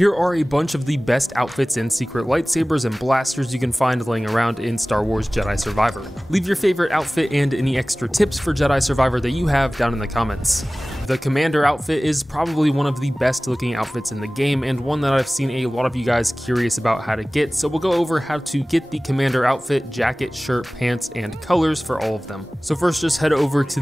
Here are a bunch of the best outfits and secret lightsabers and blasters you can find laying around in Star Wars Jedi Survivor. Leave your favorite outfit and any extra tips for Jedi Survivor that you have down in the comments. The Commander outfit is probably one of the best looking outfits in the game and one that I've seen a lot of you guys curious about how to get, so we'll go over how to get the Commander outfit, jacket, shirt, pants, and colors for all of them. So first just head over to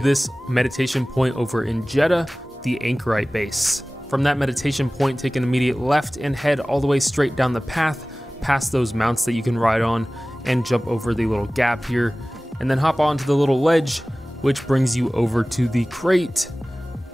this meditation point over in Jedha, the Anchorite base. From that meditation point, take an immediate left and head all the way straight down the path, past those mounts that you can ride on, and jump over the little gap here, and then hop onto the little ledge, which brings you over to the crate,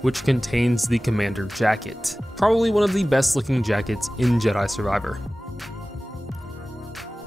which contains the Commander jacket. Probably one of the best looking jackets in Jedi Survivor.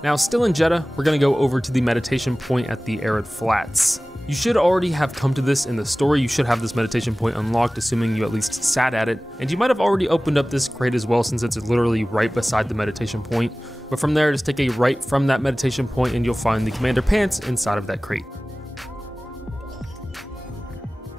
Now, still in Jedha, we're gonna go over to the meditation point at the Arid Flats. You should already have come to this in the story, you should have this meditation point unlocked assuming you at least sat at it, and you might have already opened up this crate as well since it's literally right beside the meditation point, but from there just take a right from that meditation point and you'll find the commander pants inside of that crate.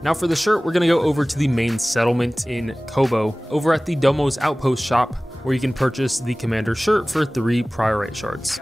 Now for the shirt, we're gonna go over to the main settlement in Koboh, over at the Doma's Outpost shop, where you can purchase the commander shirt for three priorite shards.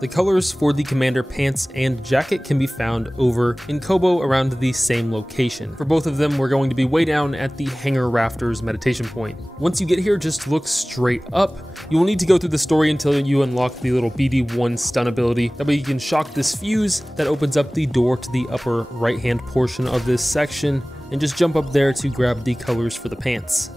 The colors for the commander pants and jacket can be found over in Koboh around the same location. For both of them, we're going to be way down at the hangar rafters meditation point. Once you get here, just look straight up. You will need to go through the story until you unlock the little BD1 stun ability. That way you can shock this fuse that opens up the door to the upper right hand portion of this section and just jump up there to grab the colors for the pants.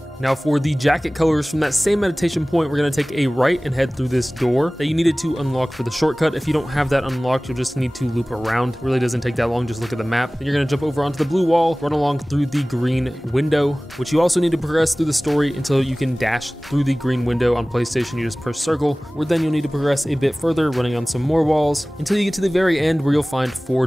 Now for the jacket colors from that same meditation point, we're gonna take a right and head through this door that you needed to unlock for the shortcut. If you don't have that unlocked, you'll just need to loop around. It really doesn't take that long, just look at the map. Then you're gonna jump over onto the blue wall, run along through the green window, which you also need to progress through the story until you can dash through the green window on PlayStation. You just press circle, where then you'll need to progress a bit further, running on some more walls, until you get to the very end where you'll find four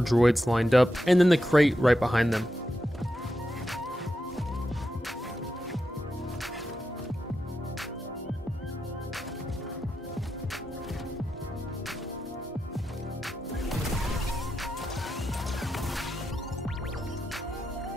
droids lined up, and then the crate right behind them.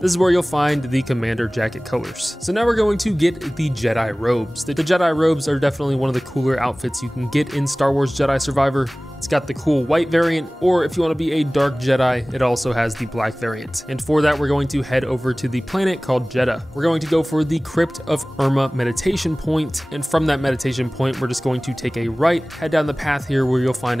This is where you'll find the commander jacket colors. So now we're going to get the Jedi robes. The, Jedi robes are definitely one of the cooler outfits you can get in Star Wars Jedi Survivor. It's got the cool white variant, or if you want to be a dark Jedi, it also has the black variant. And for that, we're going to head over to the planet called Jedha. We're going to go for the Crypt of Uhrma meditation point, and from that meditation point, we're just going to take a right, head down the path here where you'll find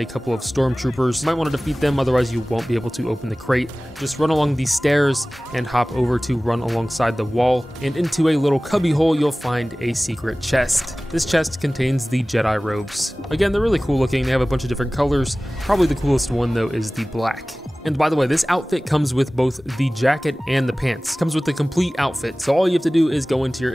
a couple of stormtroopers. You might want to defeat them, otherwise you won't be able to open the crate. Just run along these stairs and hop over to run alongside the wall, and into a little cubby hole, you'll find a secret chest. This chest contains the Jedi robes. Again, they're really cool looking. They have a bunch of different colors colors. Probably the coolest one though is the black. And by the way, this outfit comes with both the jacket and the pants. Comes with the complete outfit, so all you have to do is go into your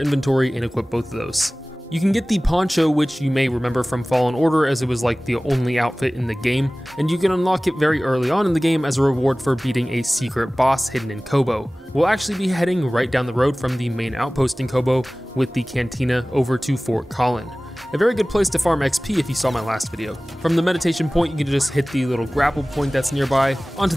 inventory and equip both of those. You can get the poncho, which you may remember from Fallen Order as it was like the only outfit in the game, and you can unlock it very early on in the game as a reward for beating a secret boss hidden in Koboh. We'll actually be heading right down the road from the main outpost in Koboh with the cantina over to Fort Collin. A very good place to farm XP if you saw my last video. From the meditation point, you can just hit the little grapple point that's nearby onto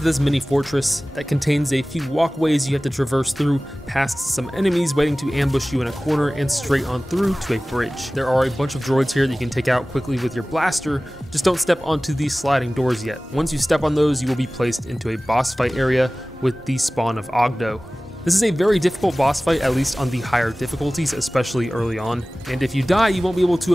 this mini fortress that contains a few walkways you have to traverse through past some enemies waiting to ambush you in a corner and straight on through to a bridge. There are a bunch of droids here that you can take out quickly with your blaster, just don't step onto these sliding doors yet. Once you step on those, you will be placed into a boss fight area with the spawn of Oggdo. This is a very difficult boss fight, at least on the higher difficulties, especially early on, and if you die, you won't be able to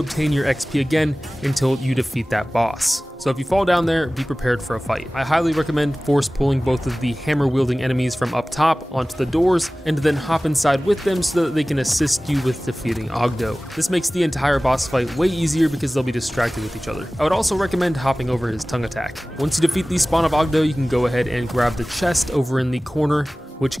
obtain your XP again until you defeat that boss. So if you fall down there, be prepared for a fight. I highly recommend force pulling both of the hammer wielding enemies from up top onto the doors and then hop inside with them so that they can assist you with defeating Oggdo. This makes the entire boss fight way easier because they'll be distracted with each other. I would also recommend hopping over his tongue attack. Once you defeat the spawn of Oggdo, you can go ahead and grab the chest over in the corner which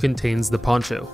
contains the poncho.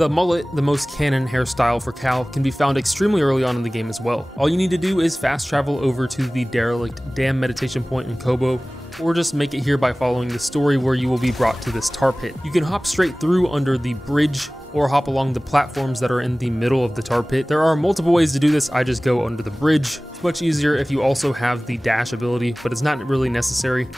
The mullet, the most canon hairstyle for Cal, can be found extremely early on in the game as well. All you need to do is fast travel over to the derelict dam meditation point in Koboh, or just make it here by following the story where you will be brought to this tar pit. You can hop straight through under the bridge or hop along the platforms that are in the middle of the tar pit. There are multiple ways to do this, I just go under the bridge. It's much easier if you also have the dash ability, but it's not really necessary.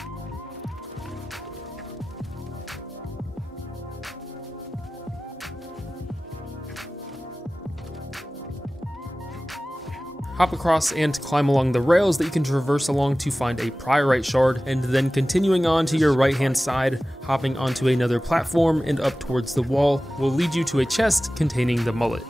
Hop across and climb along the rails that you can traverse along to find a priorite shard, and then continuing on to your right hand side, hopping onto another platform and up towards the wall will lead you to a chest containing the mullet.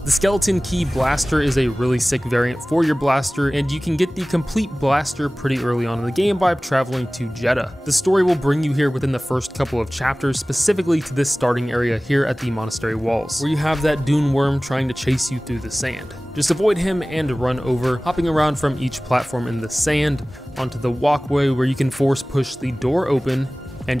Skeleton Key Blaster is a really sick variant for your blaster, and you can get the complete blaster pretty early on in the game by traveling to Jedha. The story will bring you here within the first couple of chapters, specifically to this starting area here at the monastery walls, where you have that dune worm trying to chase you through the sand. Just avoid him and run over, hopping around from each platform in the sand onto the walkway where you can force push the door open and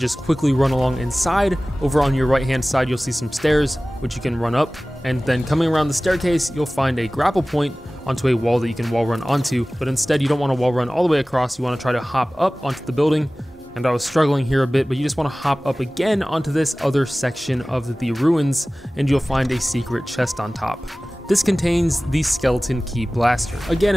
just quickly run along inside. Over on your right hand side, you'll see some stairs, which you can run up. And then coming around the staircase, you'll find a grapple point onto a wall that you can wall run onto. But instead, you don't want to wall run all the way across. You want to try to hop up onto the building. And I was struggling here a bit, but you just want to hop up again onto this other section of the ruins, and you'll find a secret chest on top. This contains the Skeleton Key Blaster, again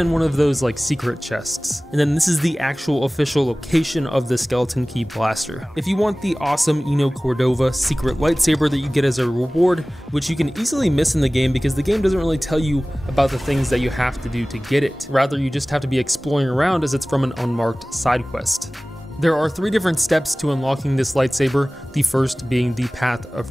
in one of those like secret chests. And then this is the actual official location of the Skeleton Key Blaster. If you want the awesome Eno Cordova secret lightsaber that you get as a reward, which you can easily miss in the game because the game doesn't really tell you about the things that you have to do to get it. Rather, you just have to be exploring around as it's from an unmarked side quest. There are three different steps to unlocking this lightsaber, the first being the Path of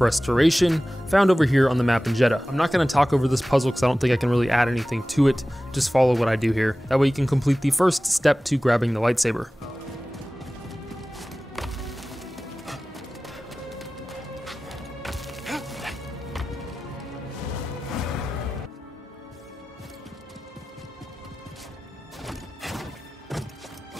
Restoration, found over here on the map in Jedha. I'm not going to talk over this puzzle because I don't think I can really add anything to it, just follow what I do here. That way you can complete the first step to grabbing the lightsaber.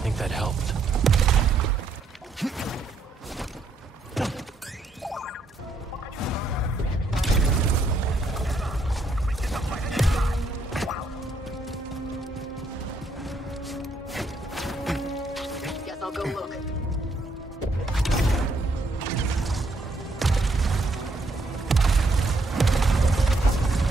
I think that helped.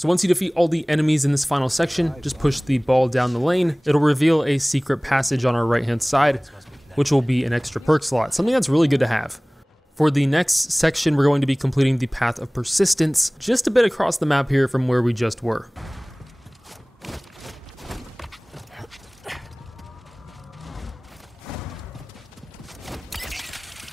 So once you defeat all the enemies in this final section, just push the ball down the lane. It'll reveal a secret passage on our right hand side, which will be an extra perk slot, something that's really good to have. For the next section, we're going to be completing the Path of Persistence, just a bit across the map here from where we just were.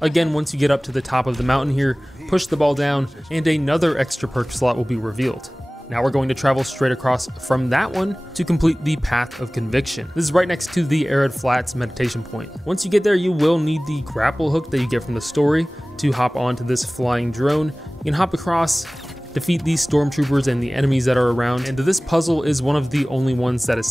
Again, once you get up to the top of the mountain here, push the ball down, and another extra perk slot will be revealed. Now we're going to travel straight across from that one to complete the Path of Conviction. This is right next to the Arid Flats meditation point. Once you get there, you will need the grapple hook that you get from the story to hop onto this flying drone. You can hop across, defeat these stormtroopers and the enemies that are around, and this puzzle is one of the only ones that is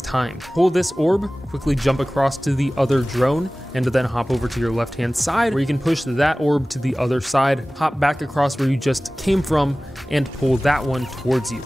timed. Pull this orb, quickly jump across to the other drone, and then hop over to your left hand side where you can push that orb to the other side, hop back across where you just came from, and pull that one towards you.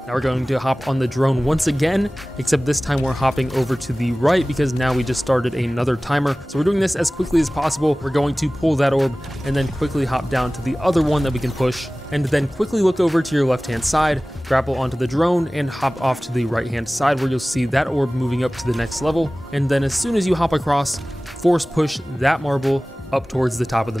Now we're going to hop on the drone once again, except this time we're hopping over to the right because now we just started another timer. So we're doing this as quickly as possible. We're going to pull that orb and then quickly hop down to the other one that we can push and then quickly look over to your left hand side, grapple onto the drone and hop off to the right hand side where you'll see that orb moving up to the next level. And then as soon as you hop across, force push that marble up towards the top of the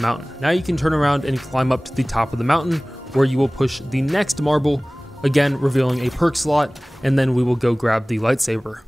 mountain. Now you can turn around and climb up to the top of the mountain where you will push the next marble again revealing a perk slot, and then we will go grab the lightsaber.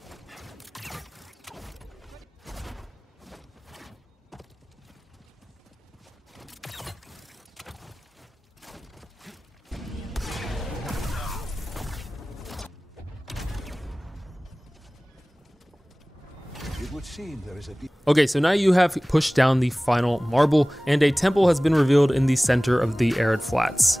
Okay, so now you have pushed down the final marble, and a temple has been revealed in the center of the Arid Flats.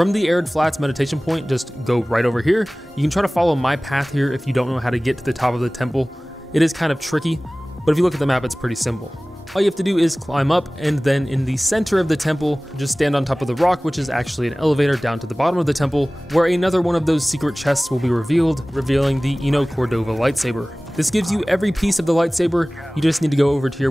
From the Arid Flats meditation point, just go right over here. You can try to follow my path here if you don't know how to get to the top of the temple. It is kind of tricky, but if you look at the map, it's pretty simple. All you have to do is climb up and then in the center of the temple, just stand on top of the rock, which is actually an elevator down to the bottom of the temple, where another one of those secret chests will be revealed, revealing the Eno Cordova lightsaber. This gives you every piece of the lightsaber, you just need to go over to your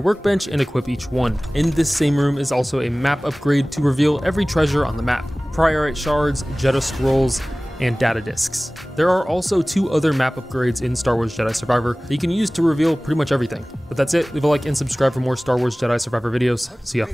workbench and equip each one. In this same room is also a map upgrade to reveal every treasure on the map. Priorite shards, Jedi scrolls, and data disks. There are also two other map upgrades in Star Wars Jedi Survivor that you can use to reveal pretty much everything. But that's it, leave a like and subscribe for more Star Wars Jedi Survivor videos. See ya.